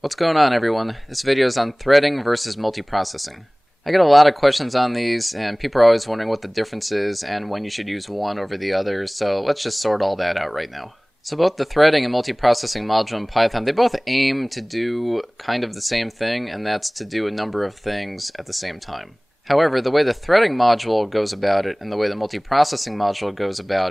What's going on everyone? This video is on threading versus multiprocessing. I get a lot of questions on these and people are always wondering what the difference is and when you should use one over the other, so let's just sort all that out right now. So both the threading and multiprocessing module in Python, they both aim to do kind of the same thing, and that's to do a number of things at the same time. However, the way the threading module goes about it and the way the multiprocessing module goes about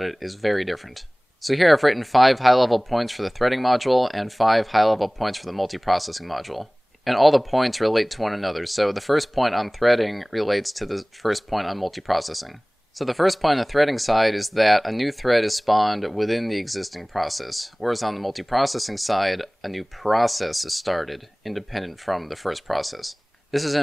it is very different. So here I've written five high-level points for the threading module and five high-level points for the multiprocessing module. And all the points relate to one another. So the first point on threading relates to the first point on multiprocessing. So the first point on the threading side is that a new thread is spawned within the existing process, whereas on the multiprocessing side, a new process is started, independent from the first process. This is an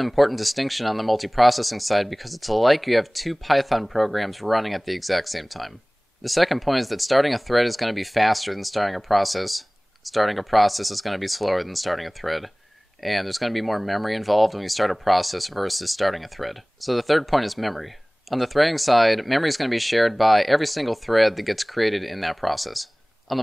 important distinction on the multiprocessing side because it's like you have two Python programs running at the exact same time. The second point is that starting a thread is going to be faster than starting a process. Starting a process is going to be slower than starting a thread. And there's going to be more memory involved when you start a process versus starting a thread. So the third point is memory. On the threading side, memory is going to be shared by every single thread that gets created in that process. On the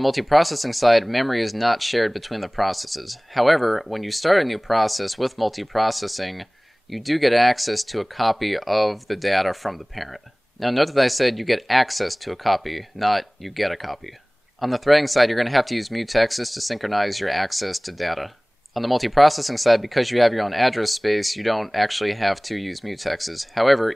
multiprocessing side, memory is not shared between the processes. However, when you start a new process with multiprocessing, you do get access to a copy of the data from the parent. Now note that I said you get access to a copy, not you get a copy. On the threading side, you're going to have to use mutexes to synchronize your access to data. On the multiprocessing side, because you have your own address space, you don't actually have to use mutexes. However,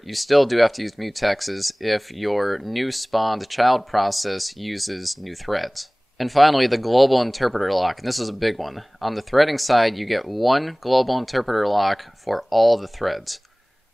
you still do have to use mutexes if your new spawned child process uses new threads. And finally, the global interpreter lock, and this is a big one. On the threading side, you get one global interpreter lock for all the threads.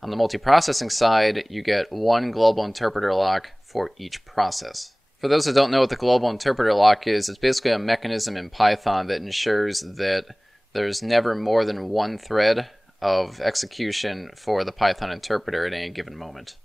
On the multiprocessing side, you get one global interpreter lock for each process. For those that don't know what the global interpreter lock is, it's basically a mechanism in Python that ensures that there's never more than one thread of execution for the Python interpreter at any given moment.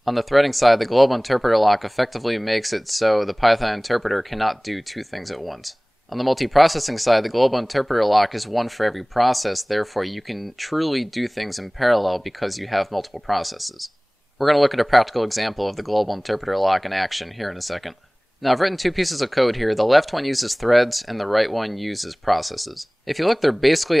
On the threading side, the global interpreter lock effectively makes it so the Python interpreter cannot do two things at once. On the multiprocessing side, the global interpreter lock is one for every process, therefore you can truly do things in parallel because you have multiple processes. We're going to look at a practical example of the global interpreter lock in action here in a second. Now I've written two pieces of code here. The left one uses threads and the right one uses processes. If you look, they're basically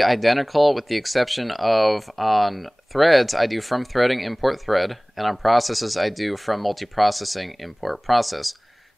identical with the exception of on threads, I do from threading import thread, and on processes, I do from multiprocessing import process.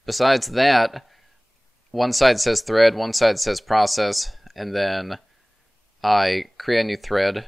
Besides that, one side says thread, one side says process, and then I create a new thread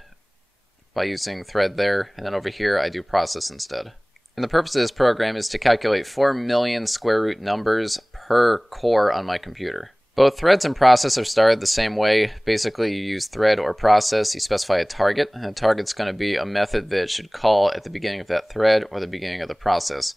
by using thread there, and then over here I do process instead. And the purpose of this program is to calculate 4 million square root numbers per core on my computer. Both threads and process are started the same way. Basically, you use thread or process, you specify a target, and the target's going to be a method that should call at the beginning of that thread or the beginning of the process.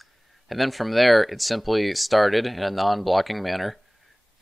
And then from there, it's simply started in a non-blocking manner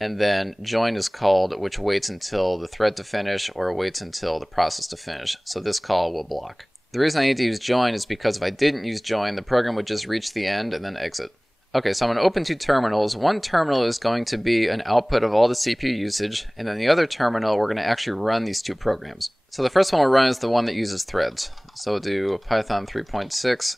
and then join is called, which waits until the thread to finish or waits until the process to finish. So this call will block. The reason I need to use join is because if I didn't use join, the program would just reach the end and then exit. Okay, so I'm going to open two terminals. One terminal is going to be an output of all the CPU usage, and then the other terminal, we're going to actually run these two programs. So the first one we'll run is the one that uses threads. So we'll do Python 3.6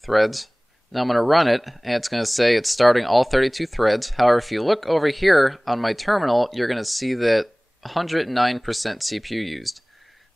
threads. Now I'm going to run it, and it's going to say it's starting all 32 threads. However, if you look over here on my terminal, you're going to see that 109% CPU used.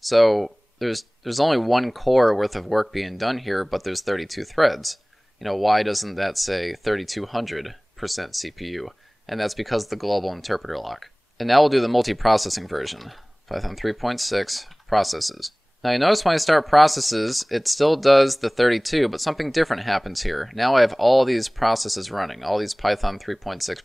So there's there's only one core worth of work being done here, but there's 32 threads. You know, why doesn't that say 3200% CPU? And that's because the global interpreter lock. And now we'll do the multiprocessing version. Python 3.6 processes. Now you notice when I start processes, it still does the 32, but something different happens here. Now I have all these processes running, all these Python 3.6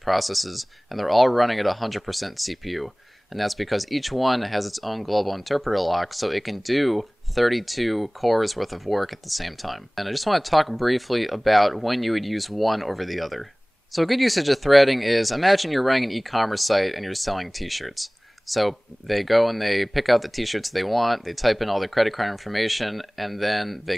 processes, and they're all running at 100% CPU. And that's because each one has its own global interpreter lock, so it can do 32 cores worth of work at the same time. And I just want to talk briefly about when you would use one over the other. So a good usage of threading is, imagine you're running an e-commerce site and you're selling t-shirts. So they go and they pick out the t-shirts they want, they type in all their credit card information, and then they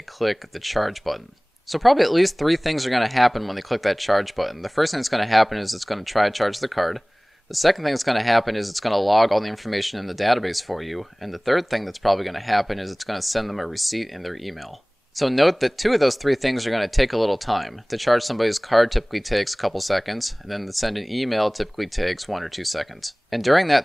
click the charge button. So probably at least three things are going to happen when they click that charge button. The first thing that's going to happen is it's going to try to charge the card. The second thing that's going to happen is it's going to log all the information in the database for you. And the third thing that's probably going to happen is it's going to send them a receipt in their email. So note that two of those three things are going to take a little time. To charge somebody's card typically takes a couple seconds, and then to send an email typically takes one or two seconds. And during that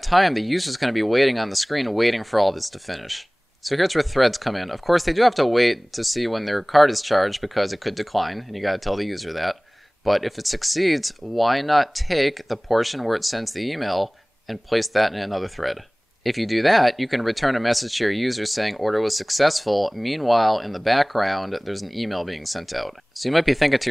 time, the user is going to be waiting on the screen, waiting for all this to finish. So here's where threads come in. Of course, they do have to wait to see when their card is charged because it could decline, and you got to tell the user that. But if it succeeds, why not take the portion where it sends the email and place that in another thread? If you do that, you can return a message to your user saying order was successful. Meanwhile, in the background, there's an email being sent out. So you might be thinking to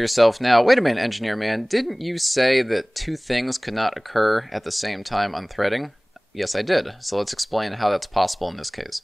yourself now, wait a minute, engineer man, didn't you say that two things could not occur at the same time on threading? Yes, I did. So let's explain how that's possible in this case.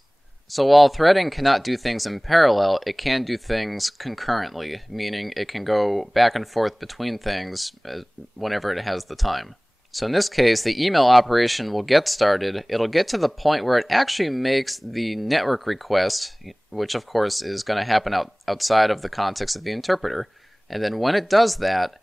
So while threading cannot do things in parallel, it can do things concurrently, meaning it can go back and forth between things uh, whenever it has the time. So in this case, the email operation will get started. It'll get to the point where it actually makes the network request, which of course is going to happen out, outside of the context of the interpreter. And then when it does that,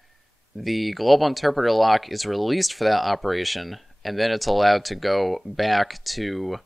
the global interpreter lock is released for that operation, and then it's allowed to go back to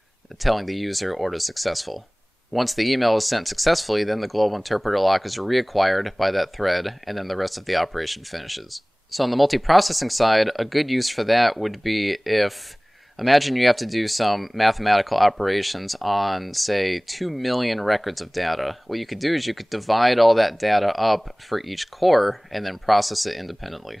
telling the user order successful. Once the email is sent successfully, then the global interpreter lock is reacquired by that thread, and then the rest of the operation finishes. So on the multiprocessing side, a good use for that would be if imagine you have to do some mathematical operations on say 2 million records of data. What you could do is you could divide all that data up for each core and then process it independently.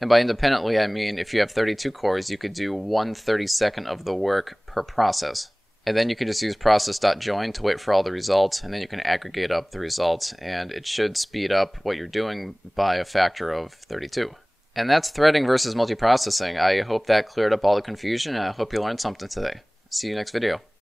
And by independently, I mean if you have 32 cores, you could do 1 32nd of the work per process. And then you can just use process.join to wait for all the results, and then you can aggregate up the results, and it should speed up what you're doing by a factor of 32. And that's threading versus multiprocessing. I hope that cleared up all the confusion, and I hope you learned something today. See you next video.